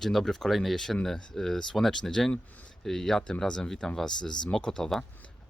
Dzień dobry w kolejny jesienny, y, słoneczny dzień. Ja tym razem witam Was z Mokotowa,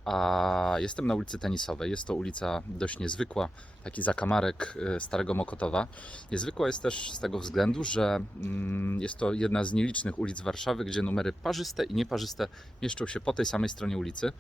a jestem na ulicy Tenisowej. Jest to ulica dość niezwykła, taki zakamarek y, Starego Mokotowa. Niezwykła jest też z tego względu, że mm, jest to jedna z nielicznych ulic Warszawy, gdzie numery parzyste i nieparzyste mieszczą się po tej samej stronie ulicy.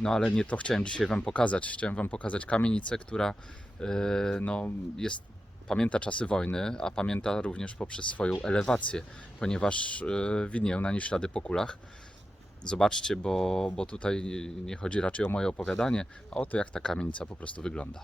No ale nie to chciałem dzisiaj Wam pokazać. Chciałem Wam pokazać kamienicę, która y, no, jest pamięta czasy wojny, a pamięta również poprzez swoją elewację, ponieważ y, widnieją na niej ślady po kulach. Zobaczcie, bo, bo tutaj nie chodzi raczej o moje opowiadanie, a o to, jak ta kamienica po prostu wygląda.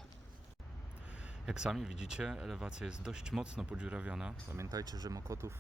Jak sami widzicie, elewacja jest dość mocno podziurawiona. Pamiętajcie, że Mokotów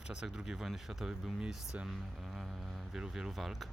w czasach II wojny światowej był miejscem e, wielu, wielu walk.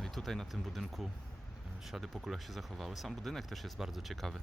No i tutaj na tym budynku e, ślady po kulach się zachowały. Sam budynek też jest bardzo ciekawy.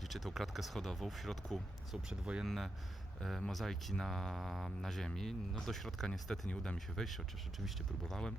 Widzicie tą klatkę schodową. W środku są przedwojenne e, mozaiki na, na ziemi. No do środka niestety nie uda mi się wejść, chociaż rzeczywiście próbowałem.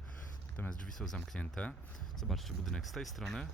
Natomiast drzwi są zamknięte. Zobaczcie budynek z tej strony.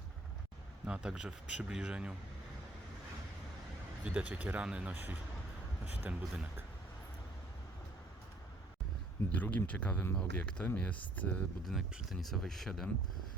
No a także w przybliżeniu widać jakie rany nosi, nosi ten budynek. Drugim ciekawym obiektem jest e, budynek przy Tenisowej 7.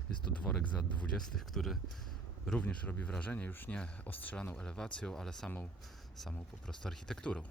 Jest to dworek z lat 20., który również robi wrażenie już nie ostrzelaną elewacją, ale samą, samą po prostu architekturą.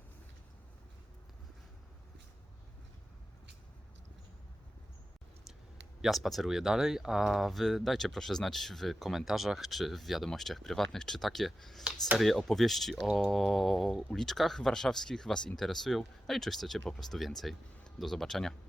Ja spaceruję dalej, a wy dajcie proszę znać w komentarzach czy w wiadomościach prywatnych, czy takie serie opowieści o uliczkach warszawskich Was interesują, no i czy chcecie po prostu więcej. Do zobaczenia.